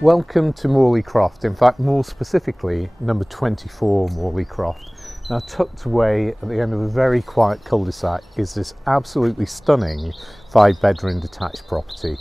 Welcome to Morley Croft, in fact more specifically number 24 Morley Croft. Now tucked away at the end of a very quiet cul-de-sac is this absolutely stunning five bedroom detached property.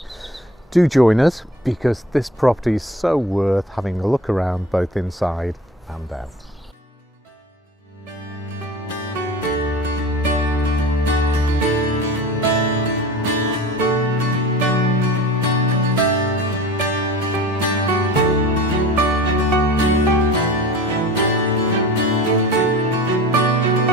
Do join us because this property is so worth having a look around both inside and out.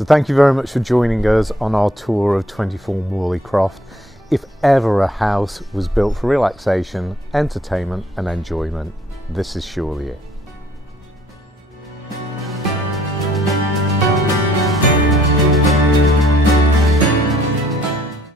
So thank you very much for joining us on our tour of 24 Morley Croft. If ever a house was built for relaxation, entertainment and enjoyment, this is surely it.